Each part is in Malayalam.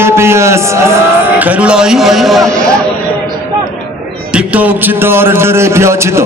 K P S Karulai. TikTok ചിന്ത റെഡ് അറേബ്യ ചിന്ത.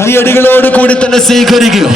കൈയടികളോട് കൂടി തന്നെ സ്വീകരിക്കുക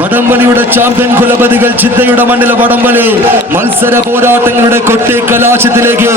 വടംവലിയുടെ ചാമ്പ്യൻ കുലപതികൾ ചിന്തയുടെ മണ്ണിലെ വടംവലി മത്സര പോരാട്ടങ്ങളുടെ കൊട്ടി കലാശത്തിലേക്ക്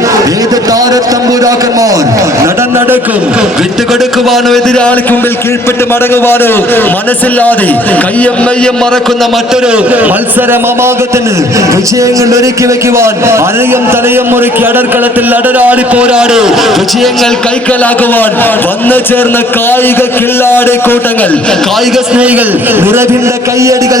ഏത് താരത്തമ്പൂരാക്കന്മാർ നടൻ നടക്കും. വിട്ടുകൊടുക്കുവാനോ എതിരാളിക്ക് മുമ്പിൽ കീഴ്പ്പെട്ട് മടങ്ങുവാനോ മനസ്സില്ലാതെ കയ്യം മെയ്യം മറക്കുന്ന മറ്റൊരു മത്സര മമാകത്തിന് വിജയങ്ങൾ ഒരുക്കി വെക്കുവാൻ അരയം തലയം മുറുക്കി അടർക്കളത്തിൽ അടരാടി പോരാടി വിജയങ്ങൾ കൈക്കലാക്കുവാൻ വന്നു ചേർന്ന കായിക കില്ലാടി കൂട്ടങ്ങൾ കായിക സ്നേഹികൾ നിറവിന്റെ കയ്യടികൾ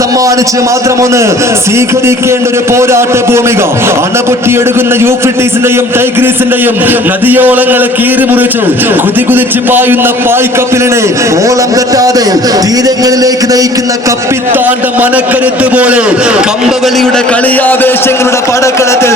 സമ്മാനിച്ച് മാത്രമൊന്ന് സ്വീകരിക്കേണ്ട ഒരു പോരാട്ട ഭൂമിക. അണപൊട്ടിയെടുക്കുന്ന യൂഫ്രിട്ടീസിന്റെയും ടൈഗ്രീസിന്റെയും നദിയോളങ്ങളെ കീറിമുറിച്ച്. കുതി കുതിച്ച് പായുന്ന പായ്ക്കപ്പിലിനെ ഓളം തെറ്റാതെ തീരങ്ങളിലേക്ക് നയിക്കുന്ന കപ്പിത്താണ്ട മനക്കരുത്ത് പോലെ കമ്പവലിയുടെ കളിയാവേശങ്ങളുടെ പടക്കളത്തിൽ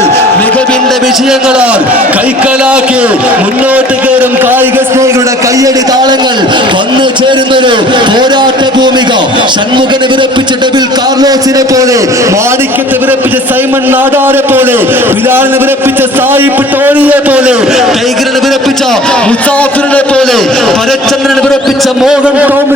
മികവിന്റെ വിജയങ്ങളാൽ കൈക്കലാക്കി മുന്നോട്ട് കയറും കായിക സ്നേഹികളുടെ കയ്യടി താളങ്ങൾ വന്നു ചേരുന്നത് പോരാട്ട ഭൂമിക. ഷൺമുഖനെ വിറപ്പിച്ച ഡബിൾ കാർലോസിനെ പോലെ മാണിക്യത്തെ വിറപ്പിച്ച സൈമൺ നാടാരെ പോലെ ബിലാലിനെ വിറപ്പിച്ച സായിപ്പ് ടോണിയെ പോലെ ടൈഗറിനെ വിറപ്പിച്ച മുസാഫിറിനെ പോലെ ഭരചന്ദ്രനെ വിറപ്പിച്ച മോഹൻ തോമസിനെ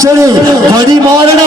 വഴി വഴിമാറണ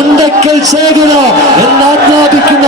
ഉണ്ടക്കൽ ശേഖര എന്നാജ്ഞാപിക്കുന്ന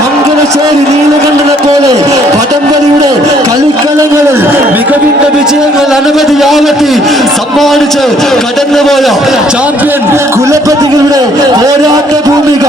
മംഗലശ്ശേരി നീലകണ്ഠനെ പോലെ വടംവലിയുടെ കളിക്കളങ്ങളിൽ മികവിന്റെ വിജയങ്ങൾ അനവധിയാവത്തി സമ്മാനിച്ച് കടന്നുപോയ ചാമ്പ്യൻ കുലപതികളുടെ പോരാട്ട ഭൂമിക.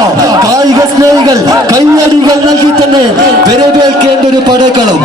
കായിക സ്നേഹികൾ കൈയടികൾ നൽകി തന്നെ വരവേൽക്കേണ്ട ഒരു പടക്കളം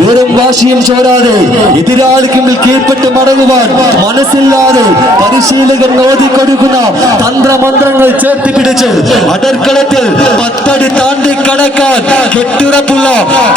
വെറും വാശിയും ചോരാതെ എതിരാളിക്ക് കീഴ്പ്പെട്ട് മടങ്ങുവാൻ മനസ്സില്ലാതെ പരിശീലകൻ ഓതിക്കൊടുക്കുന്ന തന്ത്രമന്ത്രങ്ങൾ ചേർത്ത് പിടിച്ച് അടർക്കളത്തിൽ പത്തടി താണ്ടി കടക്കാൻ കെട്ടുറപ്പുള്ള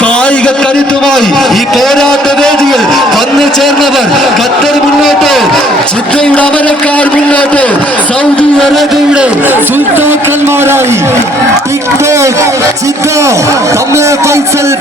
കായിക കരുത്തുമായി ഈ പോരാട്ട വേദിയിൽ വന്നു ചേർന്നവർ ഖത്തർ മുന്നോട്ട് ചിത്രയുടെ അമരക്കാർ മുന്നോട്ട്. സൗദി അറേബ്യയുടെ സുൽത്താക്കന്മാരായി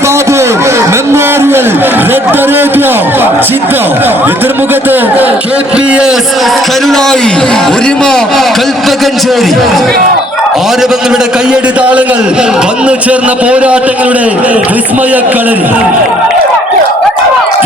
ബാബു മെമ്മോറിയൽ റെഡ് അറേബ്യ ചിത്ത എതിർമുഖത്ത് കെ പി എസ് കരുണായി ഒരുമ കൽപ്പകഞ്ചേരി ആരവങ്ങളുടെ കയ്യടി താളങ്ങൾ വന്നു ചേർന്ന പോരാട്ടങ്ങളുടെ വിസ്മയക്കളരി.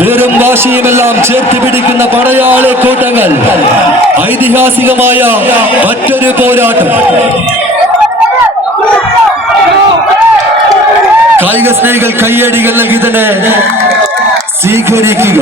പേരും വാശിയുമെല്ലാം ചേർത്ത് പിടിക്കുന്ന പടയാളി കൂട്ടങ്ങൾ. ഐതിഹാസികമായ മറ്റൊരു പോരാട്ടം. കായിക സ്നേഹികൾ കയ്യടികൾ നൽകി തന്നെ സ്വീകരിക്കുക.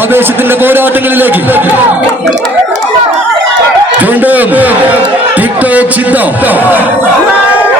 ആവേശത്തിന്റെ പോരാട്ടങ്ങളിലേക്ക്. വീണ്ടും ടിക്ടോക് ചിന്ത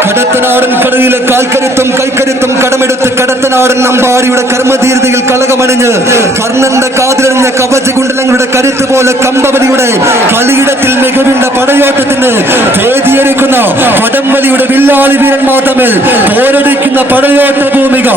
കടത്തനാടൻ കടലിലെ കാൽക്കരുത്തും കൈക്കരുത്തും കടമെടുത്ത് കടത്തനാടൻ നമ്പാടിയുടെ കർമ്മധീരതയിൽ കളകമണിഞ്ഞ് കർണന്റെ കാതിലറിഞ്ഞ കവച കുണ്ടലങ്ങളുടെ കരുത്ത് പോലെ കമ്പവലിയുടെ കളിയിടത്തിൽ മികവിന്റെ പടയോട്ടത്തിന് വേദിയൊരുക്കുന്ന പടംവലിയുടെ വില്ലാളി വീരന്മാർ തമ്മിൽ പോരടിക്കുന്ന പടയോട്ട ഭൂമിക.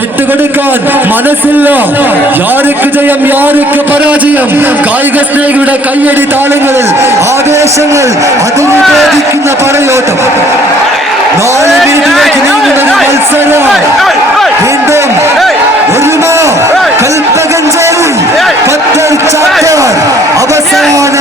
വിട്ടുകൊടുക്കാൻ മനസ്സില്ല. യാർക്ക് ജയം യാർക്ക് പരാജയം. കായിക സ്നേഹിയുടെ കയ്യടി താളങ്ങളിൽ ആവേശങ്ങൾ അതിനുപേദിക്കുന്ന പടയോട്ടം. നാല് മിനിറ്റിലേക്ക് നീങ്ങുന്ന ഒരു മത്സരം. വീണ്ടും ഒരുമ കൽപ്പകഞ്ചേരി പത്തൽ ചാത്താർ അവസാന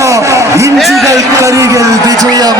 ഇഞ്ചുകൾക്കരികിൽ വിജയം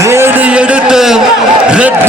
നേടിയെടുത്ത് റെഡ്